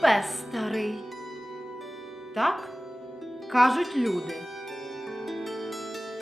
пес старий. Так кажуть люди.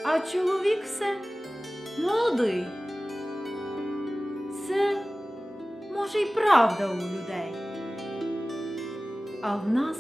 А чоловік все молодий. Це може й правда у людей. А в нас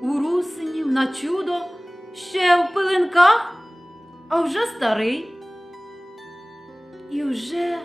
у русинів на чудо ще в пилинках, а вже старий. І вже,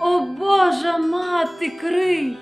о Божа мати, крий.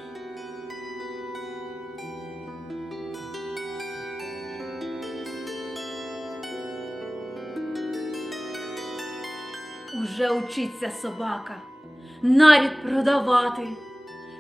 Уже учиться собака нарід продавати.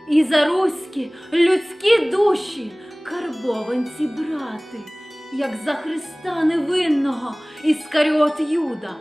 І за руські людські душі карбованці брати, як за Христа невинного Іскаріот Юда.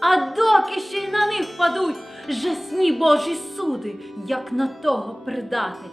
А доки ще й на них падуть жасні Божі суди, як на того предателя.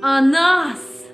А нас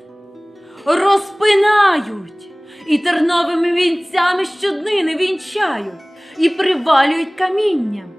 розпинають і терновими вінцями щоднини вінчають і привалюють камінням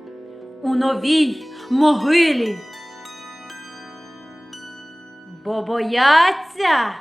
у новій могилі. Бо бояться,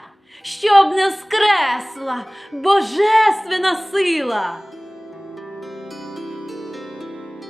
щоб не скресла божественна сила.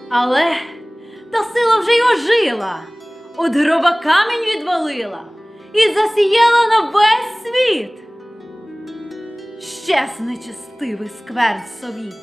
Але та сила вже й ожила, от гроба камінь відвалила і засіяла на весь світ. Щезне честивий скверн совіт.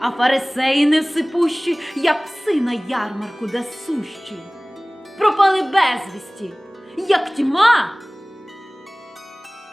А фарисеї невсипущі, як пси на ярмарку, де сущі, пропали безвісті, як тьма.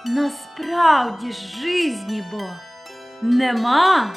Насправді ж жизні бо нема.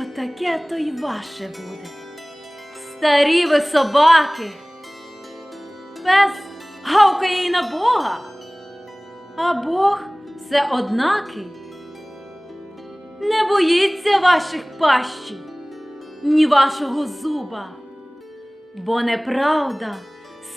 Отаке то й ваше буде. Старі ви собаки. Пес гавкає й на Бога, а Бог все однакий. Не боїться ваших пащів, ні вашого зуба, бо неправда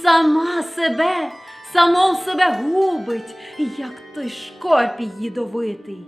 сама себе, самов себе губить, як той шкорпій їдовитий,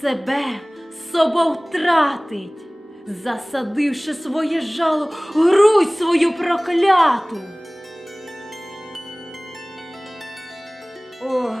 себе собою втратить, засадивши своє жало, в грудь свою прокляту. Ох,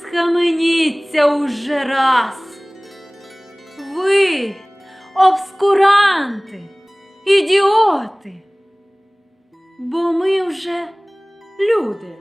схаменіться уже раз. Ви, обскуранти, ідіоти. Бо ми вже люди,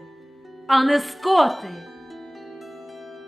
а не скоти.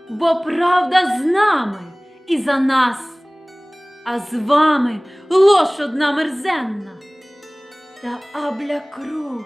Бо правда з нами і за нас, а з вами лош одна мерзенна. Та абля кров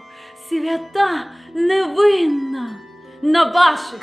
свята невинна на ваших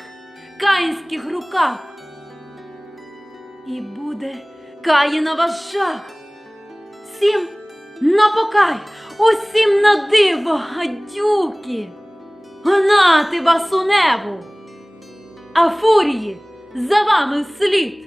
каїнських руках. І буде каїна ваш жах. Всім на покай, усім на диво, гадюки, гнати вас у небо, а фурії за вами вслід.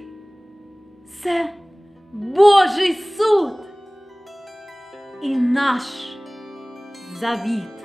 Це Божий суд і наш завіт.